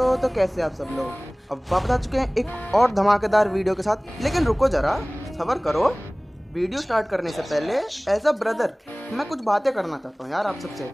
दोस्तों तो कैसे आप सब लोग? अब वापस आ चुके हैं एक और धमाकेदार वीडियो के साथ। लेकिन रुको जरा, सबर करो। वीडियो स्टार्ट करने से पहले एज अ ब्रदर मैं कुछ बातें करना चाहता हूँ यार आप सबसे।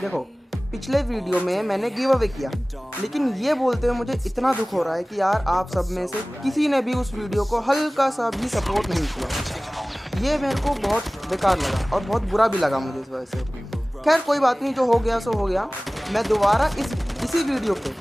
देखो, पिछले वीडियो में मैंने गिव अवे किया। लेकिन ये बोलते हुए मुझे इतना दुख हो रहा है कि यार आप सब में से किसी ने भी उस वीडियो को हल्का सा भी सपोर्ट नहीं किया। ये मेरे को बहुत बेकार लगा और बहुत बुरा भी लगा मुझे इस वजह से। खैर, कोई बात नहीं, जो हो गया, सो हो गया। मैं दोबारा इस, इसी वीडियो पे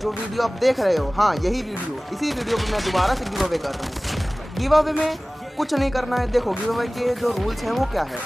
जो वीडियो आप देख रहे हो हाँ यही वीडियो इसी वीडियो पे मैं दोबारा से गिव अवे कर रहा हूँ। गिव अवे में कुछ नहीं करना है। देखो गिव अवे के जो रूल्स हैं वो क्या है?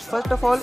फ़र्स्ट ऑफ़ ऑल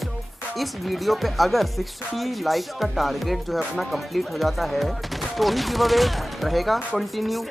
इस वीडियो पे अगर 60 लाइक्स का टारगेट जो है अपना कंप्लीट हो जाता है तो ही गिव अवे रहेगा कंटिन्यू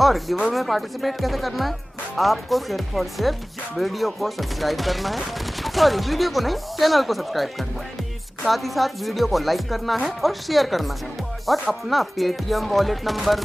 और गिव अवे में पार्टिसिपेट कैसे करना है? आपको सिर्फ़ और सिर्फ़ वीडियो को सब्सक्राइब करना है। सॉरी वीडियो को नहीं चैनल को सब्सक्राइब करना है। साथ ही साथ वीडियो को लाइक करना है और शेयर करना है। और अपना पेटीएम वॉलेट नंबर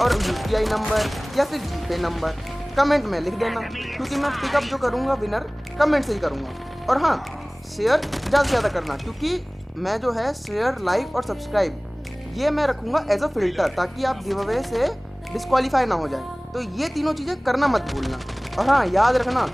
और यूपीआई नंबर या फिर जीपे नंबर कमेंट में लिख देना, क्योंकि मैं पिकअप जो करूँगा विनर कमेंट से ही करूँगा। और हाँ शेयर ज़्यादा से ज़्यादा करना, क्योंकि मैं जो है शेयर लाइक और सब्सक्राइब ये मैं रखूँगा एज अ फ़िल्टर ताकि आप गिव अवे से डिस्कवालीफाई ना हो जाए। तो ये तीनों चीज़ें करना मत भूलना। और हाँ याद रखना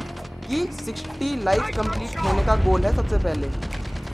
कि 60 लाइक कंप्लीट होने का गोल है सबसे पहले।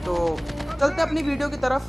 तो चलते अपनी वीडियो की तरफ़।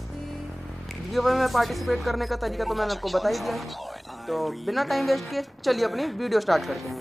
गिव में पार्टिसिपेट करने का तरीका तो मैंने आपको बता ही दिया है। तो बिना टाइम वेस्ट किए चलिए अपनी वीडियो स्टार्ट करते हैं।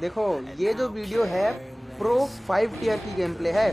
देखो, ये जो वीडियो है प्रो फाइव टीयर की गेम प्ले है।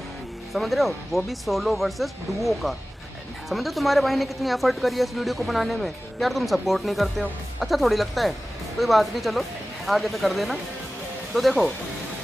समझ रहे हो? वो भी सोलो वर्सेस डुओ का। समझो तुम्हारे भाई ने कितनी एफर्ट करी है इस वीडियो को बनाने में? यार, तुम सपोर्ट नहीं करते हो। अच्छा थोड़ी लगता है। कोई बात नहीं, चलो, आगे से कर देना। तो देखो,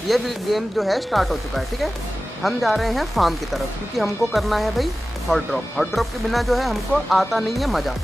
ये गेम जो है स्टार्ट हो चुका है, ठीक है? हम जा रहे हैं फार्म की तरफ़, क्योंकि हमको करना है भाई हॉट ड्रॉप हॉट ड्रॉप के बिना जो है हमको आता नहीं है मज़ा।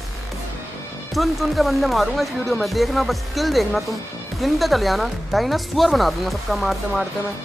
चुन चुन के बंदे मारूँगा इस वीडियो में। देखना बस स्किल देखना तुम। गिनते चले जाना। डाइना सुअर बना दूँगा सबका, मारते मारते मैं।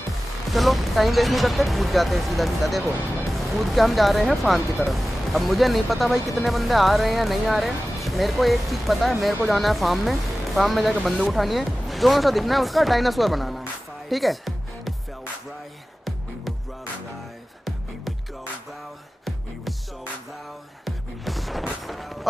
चलो टाइम वेस्ट नहीं करते, कूद जाते हैं सीधा सीधा। देखो, कूद के हम जा रहे हैं फार्म की तरफ़। अब मुझे नहीं पता भाई कितने बंदे आ रहे हैं या नहीं आ रहे हैं। मेरे को एक चीज़ पता है, मेरे को जाना है फार्म में। फार्म में जाकर बंदूक उठानी है। जो सा दिखना है उसका डायनासोर बनाना है। ठीक है?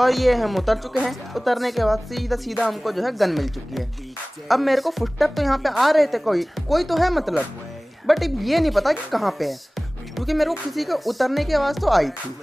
और ये हम उतर चुके हैं। उतरने के बाद सीधा सीधा हमको जो है गन मिल चुकी है। अब मेरे को फुटस्टेप तो यहाँ पे आ रहे थे कोई कोई तो है मतलब। बट ये नहीं पता कि कहाँ पे है। क्योंकि मेरे को किसी के उतरने की आवाज़ तो आई थी।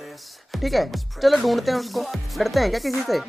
ठीक है? चलो ढूंढते हैं उसको। डरते हैं क्या किसी से?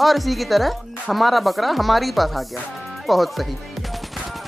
और इसी की तरह हमारा बकरा हमारे पास आ गया। बहुत सही।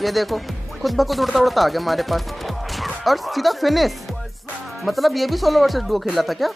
ये देखो, खुद ब खुद उड़ता उड़ता आ गया हमारे पास। और सीधा फिनिश मतलब ये भी सोलो वर्सेस डुओ खेला था क्या?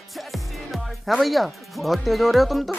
है हाँ भैया, बहुत तेज हो रहे हो तुम तो।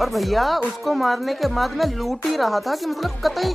और भैया, उसको मारने के बाद मैं लूट ही रहा था कि मतलब कतई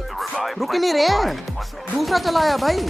रुक नहीं रहे हैं। दूसरा चलाया भाई।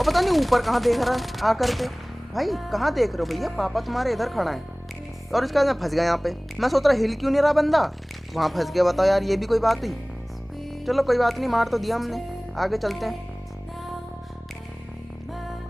और पता नहीं ऊपर कहाँ देख रहा है, आकर के। भाई, कहाँ देख रहे हो भैया? पापा तुम्हारे इधर खड़ा है। और उसके बाद मैं फंस गया यहाँ पे। मैं सोच रहा हिल क्यों नहीं रहा बंदा? वहाँ फंस गया, बताओ यार, ये भी कोई बात ही चलो, कोई बात नहीं, मार तो दिया हमने। आगे चलते हैं।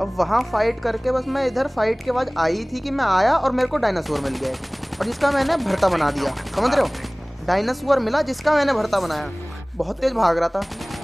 अब वहाँ फाइट करके बस मैं इधर फाइट के बाद आई थी कि मैं आया और मेरे को डायनासोर मिल गया और जिसका मैंने भरता बना दिया। समझ रहे हो? डायनासोर मिला जिसका मैंने भरता बनाया। बहुत तेज भाग रहा था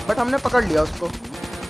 बट हमने पकड़ लिया उसको।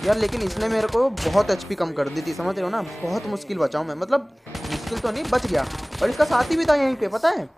यार, लेकिन इसने मेरे को बहुत एचपी कम कर दी थी, समझ रहे हो ना? बहुत मुश्किल बचाऊँ मैं। मतलब मुश्किल तो नहीं, बच गया। और इसका साथी भी था यहीं पे, पता है?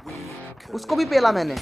उसको भी पेला मैंने।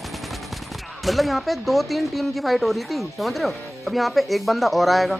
मतलब यहाँ पे दो तीन टीम की फाइट हो रही थी, समझ रहे हो? अब यहाँ पे एक बंदा और आएगा।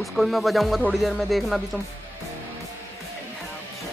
उसको भी मैं बजाऊँगा थोड़ी देर में, देखना भी तुम।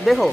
देखो,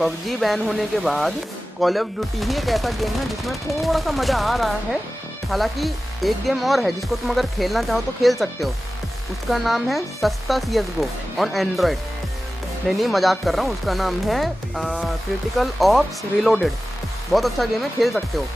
पबजी बैन होने के बाद कॉल ऑफ़ ड्यूटी ही एक ऐसा गेम है जिसमें थोड़ा सा मज़ा आ रहा है। हालाँकि एक गेम और है जिसको तुम अगर खेलना चाहो तो खेल सकते हो। उसका नाम है सस्ता C S GO on Android नहीं नहीं, मज़ाक कर रहा हूँ। उसका नाम है क्रिटिकल ऑप्स रिलोडेड बहुत अच्छा गेम है, खेल सकते हो।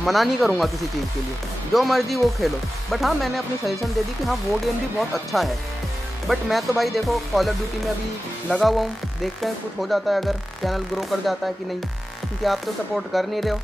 मना नहीं करूँगा किसी चीज़ के लिए। जो मर्ज़ी वो खेलो। बट हाँ मैंने अपनी सजेशन दे दी कि हाँ वो गेम भी बहुत अच्छा है। बट मैं तो भाई देखो कॉल ऑफ़ ड्यूटी में अभी लगा हुआ हूँ। देखते हैं, कुछ हो जाता है अगर चैनल ग्रो कर जाता है कि नहीं। क्योंकि आप तो सपोर्ट कर नहीं रहे हो।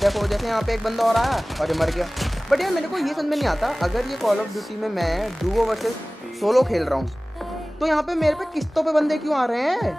देखो, जैसे यहाँ पे एक बंदा और आया और ये मर गया। बट यार, मेरे को ये समझ में नहीं आता, अगर ये कॉल ऑफ़ ड्यूटी में मैं डुओ वर्सेस सोलो खेल रहा हूँ तो यहाँ पे मेरे पे किस्तों पे बंदे क्यों आ रहे हैं?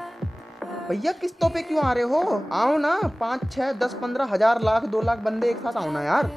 भैया किस्तों पे क्यों आ रहे हो? आओ ना, पाँच छः दस, पंद्रह, हज़ार, लाख, दो लाख बंदे एक साथ आओ ना यार।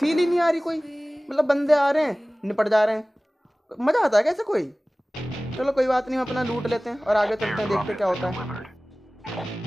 फील ही नहीं आ रही कोई। मतलब बंदे आ रहे हैं, निपट जा रहे हैं। मज़ा आता है कैसे कोई? चलो कोई बात नहीं, हम अपना लूट लेते हैं और आगे चलते हैं, देखते क्या होता है।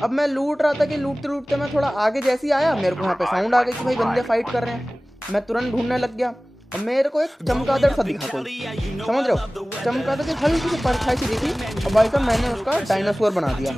अब मैं लूट रहा था कि लूटते लूटते मैं थोड़ा आगे जैसे ही आया, मेरे को यहाँ पे साउंड आ गई कि भाई बंदे फाइट कर रहे हैं। मैं तुरंत ढूँढने लग गया। अब मेरे को एक चमकादड़ सा दिखा, कोई। समझ रहे हो? चमकादड़ की हल्की सी परछाई सी दिखी और भाई साहब मैंने उसका डायनासोर बना दिया।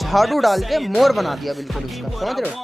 झाड़ू डाल के मोर बना दिया बिल्कुल उसका, समझ रहे हो?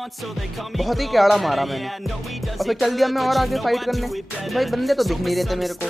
बहुत ही क्याड़ा मारा मैंने। और फिर चल दिया मैं और आगे फाइट करने। भाई बंदे तो दिख नहीं रहे थे मेरे को।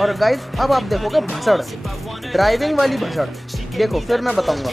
और गाइस अब आप देखोगे भसड़ ड्राइविंग वाली भसड़ देखो फिर मैं बताऊँगा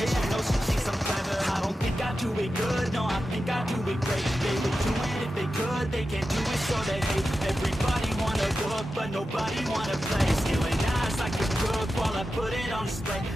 I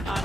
I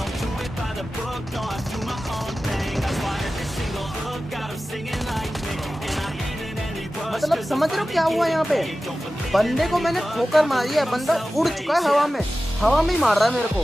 I single hook got them singing like me मतलब समझ रहे हो क्या हुआ यहाँ पे? बंदे को मैंने ठोकर मारी है, बंदा उड़ चुका है हवा में। हवा में ही मार रहा है मेरे को।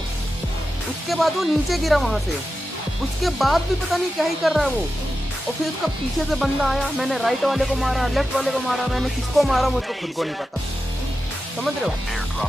उसके बाद वो नीचे गिरा वहाँ से। उसके बाद भी पता नहीं क्या ही कर रहा है वो। और फिर उसका पीछे से बंदा आया, मैंने राइट वाले को मारा लेफ़्ट वाले को मारा, मैंने किसको मारा मुझको खुद को नहीं पता। समझ रहे हो?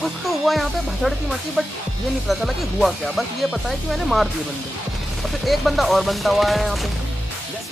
कुछ तो हुआ यहाँ पे भसड़ की मची बट ये नहीं पता चला कि हुआ क्या। बस ये पता है कि मैंने मार दिए बंदे और फिर एक बंदा और बनता हुआ है यहाँ पे।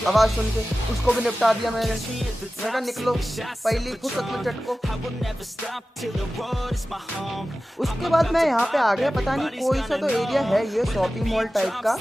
आवाज़ सुन के उसको भी निपटा दिया मैंने। मैं निकलो, पहली फुर्सत में चटको। उसके बाद मैं यहाँ पे आ गया। पता नहीं कोई सा तो एरिया है ये शॉपिंग मॉल टाइप का।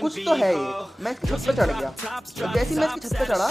कुछ तो है ये। मैं इसकी छत पे चढ़ गया। तो जैसे ही मैं इसकी छत पे चढ़ा,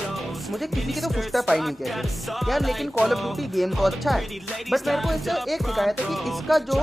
मुझे किसी की तो फुटस्टेप पाई नहीं कहते यार, लेकिन कॉल ऑफ़ ड्यूटी गेम तो अच्छा है। बट मेरे को इससे एक शिकायत है कि इसका जो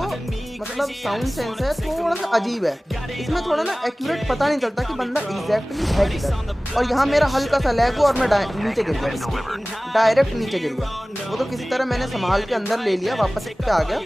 मतलब साउंड सेंस है, थोड़ा सा अजीब है। इसमें थोड़ा ना एक्यूरेट पता नहीं चलता कि बंदा एग्जैक्टली है किधर। और यहाँ मेरा हल्का सा लैग हुआ और मैं नीचे गिर गया। डायरेक्ट नीचे गिर गया। वो तो किसी तरह मैंने संभाल के अंदर ले लिया, वापस पे आ गया।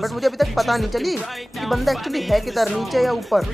बट मुझे अभी तक पता नहीं चली कि बंदा एक्चुअली है किधर, नीचे या ऊपर,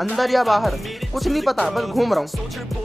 अंदर या बाहर। कुछ नहीं पता, बस घूम रहा हूँ।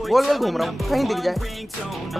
गोल गोल घूम रहा हूँ, कहीं दिख जाए।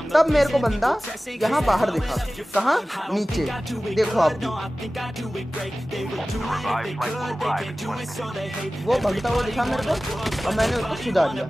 तब मेरे को बंदा यहाँ बाहर दिखा। कहाँ? नीचे। देखो आप वो भगता हुआ दिखा मेरे को, और मैंने उसको सुधा दिया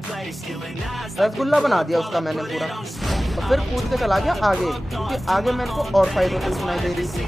रसगुल्ला दिया उसका मैंने पूरा। और फिर कूद के चला गया आगे, क्योंकि आगे मेरे को और फाइट होती सुनाई दे रही थी।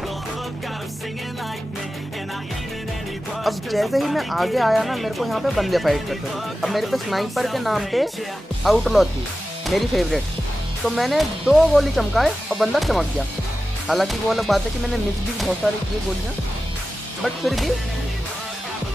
अब जैसे ही मैं आगे आया ना, मेरे को यहाँ पे बंदे फाइट करते थे। अब मेरे पे स्नाइपर के नाम पे आउटलॉ थी, मेरी फेवरेट तो मैंने दो गोली चमकाए और बंदा चमक गया। हालाँकि वो अलग बात है कि मैंने मिस भी बहुत सारी किए गोलियाँ बट फिर भी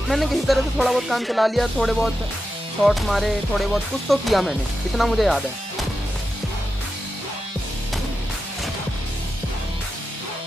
मैंने किसी तरह से थोड़ा बहुत काम चला लिया, थोड़े बहुत शॉट मारे, थोड़े बहुत कुछ तो किया मैंने, इतना मुझे याद है।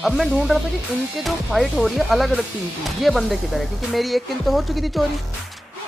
अब मैं ढूंढ रहा था कि इनके जो फाइट हो रही है अलग अलग टीम की, ये बंदे किधर है? क्योंकि मेरी एक किल तो हो चुकी थी चोरी।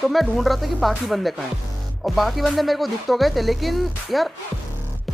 तो मैं ढूंढ रहा था कि बाकी बंदे कहाँ हैं। और बाकी बंदे मेरे को दिख तो गए थे, लेकिन यार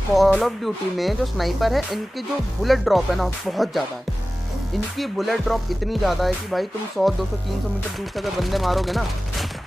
कॉल ऑफ़ ड्यूटी में जो स्नाइपर है, इनकी जो बुलेट ड्रॉप है ना, बहुत ज़्यादा है। इनकी बुलेट ड्रॉप इतनी ज़्यादा है कि भाई, तुम 100 200 300 मीटर दूर से अगर बंदे मारोगे ना,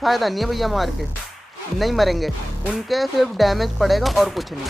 फ़ायदा नहीं है भैया मार के। नहीं मरेंगे। उनके सिर्फ़ डैमेज पड़ेगा और कुछ नहीं।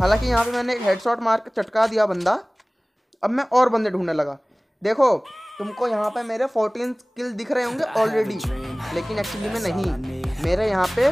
हालाँकि यहाँ पे मैंने एक हेडशॉट मार के चटका दिया बंदा। अब मैं और बंदे ढूँढने लगा। देखो, तुमको यहाँ पे मेरे 14 स्किल दिख रहे होंगे ऑलरेडी लेकिन एक्चुअली में नहीं। मेरे यहाँ पे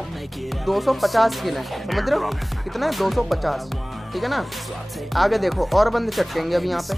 250 स्किल है। समझ रहे हो? कितना है? 250 ठीक है ना? आगे देखो, और बंदे चटकेंगे अभी यहाँ पे।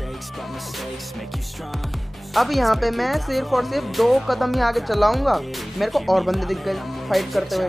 अब यहाँ पे मैं सिर्फ़ और सिर्फ़ दो कदम ही आगे चलाऊँगा। मेरे को और बंदे दिख गए फाइट करते हुए।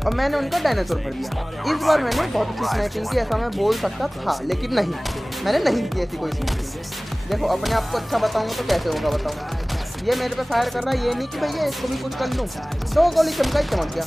और मैंने उनका डायनासोर भर दिया। इस बार मैंने बहुत अच्छी स्नैचिंग की, ऐसा मैं बोल सकता था, लेकिन नहीं। मैंने नहीं की ऐसी कोई स्नैचिंग देखो, अपने आप को अच्छा बताऊँगा तो कैसे होगा बताऊँ। ये मेरे पे फायर कर रहा है, ये नहीं कि भैया इसको भी कुछ कर लूँ। दो गोली चमका ही चमक गया।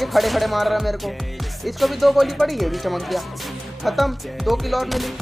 ये खड़े खड़े मार रहा है मेरे को। इसको भी दो गोली पड़ी, ये भी चमक गया। खत्म। दो किलो और मिली।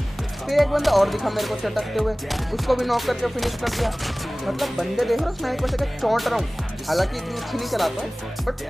फिर एक बंदा और दिखा मेरे को चटकते हुए। उसको भी नॉक करके फिनिश कर दिया। मतलब बंदे देख रहे हो स्नाइपर से चौंट रहा हूँ? हालाँकि इतनी अच्छी नहीं चलाता हूँ बट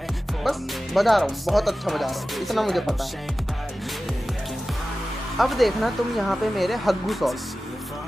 बस बजा रहा हूँ, बहुत अच्छा बजा रहा हूँ, इतना मुझे पता है। अब देखना तुम यहाँ पे मेरे हग्गू शॉट।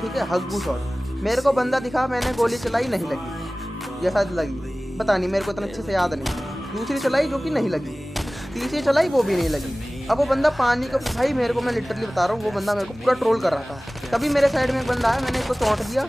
ठीक है, हग्गू शॉट मेरे को बंदा दिखा, मैंने गोली चलाई, नहीं लगी। या शायद लगी। पता नहीं, मेरे को इतना अच्छे से याद नहीं। दूसरी चलाई जो कि नहीं लगी। तीसरी चलाई, वो भी नहीं लगी। अब वो बंदा पानी का भाई मेरे को मैं लिटरली बता रहा हूँ, वो बंदा मेरे को पूरा ट्रोल कर रहा था। तभी मेरे साइड में एक बंदा आया, मैंने इसको चौंट दिया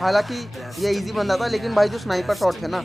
हालाँकि ये इजी बंदा था, लेकिन भाई जो स्नाइपर शॉट थे ना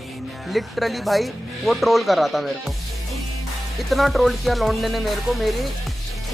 लिटरली भाई वो ट्रोल कर रहा था मेरे को। इतना ट्रोल किया लौंडे ने मेरे को, मेरी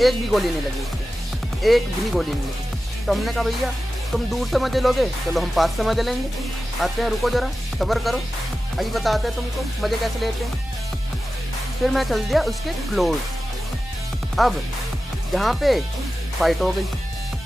एक भी गोली नहीं लगी उसके। एक भी गोली नहीं लगी। तो हमने कहा, भैया, तुम दूर से मज़े लोगे? चलो, हम पास से मज़े लेंगे। आते हैं, रुको जरा, सबर करो। अभी बताते हैं तुमको, मज़े कैसे लेते हैं? फिर मैं चल दिया उसके क्लोज अब यहाँ पे फाइट हो गई।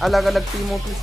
अलग अलग टीमों की।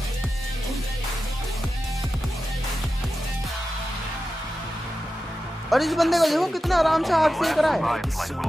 और इस बंदे को देखो कितना आराम से आग सेक रहा है।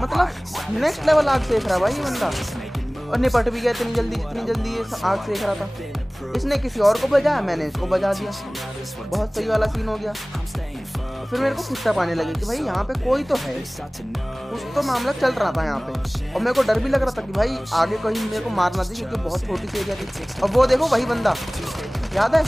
मतलब नेक्स्ट लेवल आग सेक रहा भाई ये बंदा। और निपट भी गया इतनी जल्दी इतनी जल्दी ये आग सेक रहा था। इसने किसी और को बजाया, मैंने इसको बजा दिया। बहुत सही वाला सीन हो गया। फिर मेरे को गुस्सा पाने लगी कि भाई यहाँ पे कोई तो है। कुछ तो मामला चल रहा था यहाँ पे। और मेरे को डर भी लग रहा था कि भाई आगे कहीं मेरे को मारना थी क्योंकि बहुत छोटी सी एरिया थी और वो देखो वही बंदा, याद है?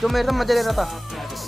जो मेरे से मज़ा ले रहा था,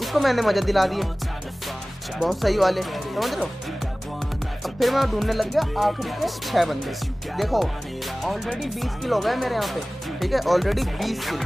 उसको मैंने मज़ा दिला दिए बहुत सही वाले, समझ हो? अब फिर मैं ढूँढने लग गया आखिरी के छह बंदे। देखो ऑलरेडी बीस किल हो गए मेरे यहाँ पे, ठीक है? ऑलरेडी बीस किल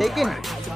लेकिन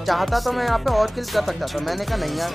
चाहता तो मैं यहाँ पे और किल कर सकता था। मैंने कहा, नहीं यार,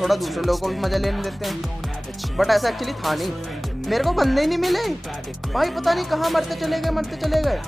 थोड़ा दूसरे लोगों को भी मज़ा लेने देते हैं। बट ऐसा एक्चुअली था नहीं। मेरे को बंदे ही नहीं मिले। भाई, पता नहीं कहाँ मरते चले गए, मरते चले गए।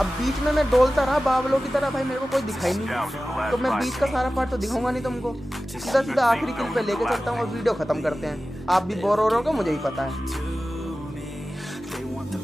अब बीच में मैं डोलता रहा बावलों की तरह, भाई, मेरे को कोई दिखाई नहीं। तो मैं बीच का सारा पार्ट तो दिखाऊँगा नहीं तुमको। सीधा सीधा आखिरी किल पे लेके चलता हूँ और वीडियो खत्म करते हैं। आप भी बोर हो रहे हो मुझे ही पता है।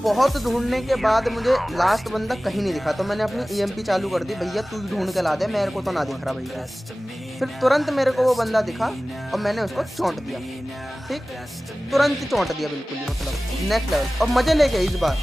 बहुत ढूँढने के बाद मुझे लास्ट बंदा कहीं नहीं दिखा तो मैंने अपनी ईएमपी चालू कर दी, भैया, तू ढूंढ के ला दे, मेरे को तो ना दिख रहा भैया। फिर तुरंत मेरे को वो बंदा दिखा और मैंने उसको चौंट दिया। ठीक? तुरंत चौंट दिया, बिल्कुल मतलब नेक्स्ट लेवल और मज़े लेके, इस बार।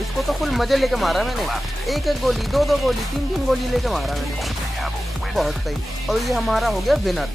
इसको तो फुल मज़े लेके मारा मैंने। एक एक गोली दो दो गोली तीन तीन गोली लेके मारा मैंने। बहुत सही। और ये हमारा हो गया विनर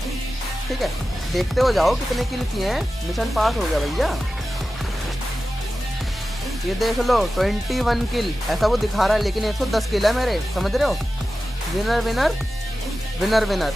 ठीक है? देखते हो, जाओ कितने किल किए हैं। मिशन पास हो गया, भैया। ये देख लो 21 किल ऐसा वो दिखा रहा है, लेकिन 110 किल है मेरे। समझ रहे हो? Winner winner winner winner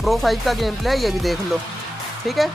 pro five का गेम प्ले है, ये भी देख लो। ठीक है?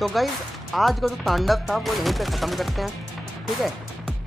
तो गाइज़ आज का जो तांडव था, वो यहीं पे ख़त्म करते हैं। ठीक है?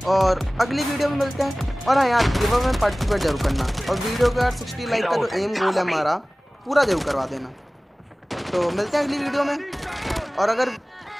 और अगली वीडियो में मिलते हैं। और हाँ यार गिव में पार्टिसिपेट ज़रूर करना। और वीडियो का यार सिक्सटी लाइक का जो एम गोल है हमारा, पूरा ज़रूर करवा देना। तो मिलते हैं अगली वीडियो में। और अगर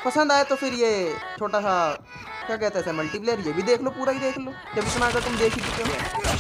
पसंद आए तो फिर ये छोटा सा क्या कहते हैं मल्टीप्लेयर ये भी देख लो पूरा ही देख लो जब इतना अगर तुम देख ही चुके हो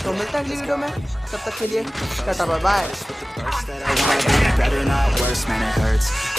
तो मिलते हैं अगली वीडियो में तब तक के लिए tata bye bye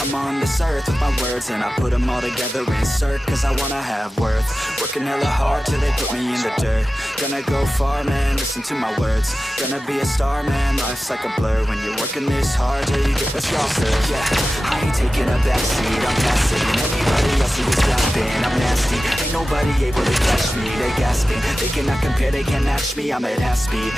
I'm on this earth with my words and I put them all together insert Cause I wanna have worth Working hella hard till they put me in the dirt Gonna go far man, listen to my words Gonna be a star man, life's like a blur When you're working this hard till you get what you deserve Yeah, I ain't taking a backseat, I'm passing Anybody else who is stopping, I'm nasty Ain't nobody able to catch me, they gasping They cannot compare, they can't match me, I'm at half speed.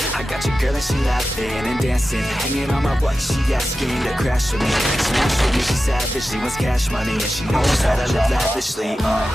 I got your girl and she laughing and dancing Hanging on my butt, she asking to crash with me. Smash with me, she savage, she wants cash money And she knows how to live lavishly. Uh,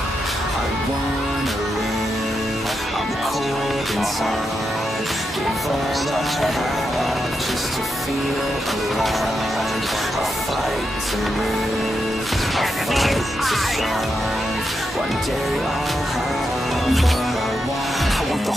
I wanna live, I'm cold inside. Give all I have just to feel alive. I'll fight to live,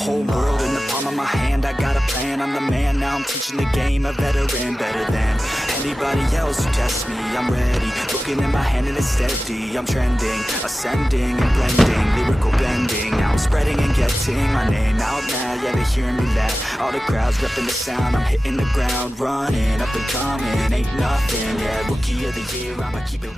whole world in the palm of my hand. I got a plan, I'm the man Now. I'm teaching the game, a veteran Better than anybody else who tests me I'm ready, looking in my hand and it's steady. I'm trending, ascending and blending Lyrical bending, now I'm spreading and getting My name out now, yeah they hearing me laugh. All the crowds repping the sound. I'm hitting the ground, running, up and coming. Ain't nothing, yeah, rookie of the year I'ma keep it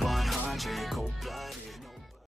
100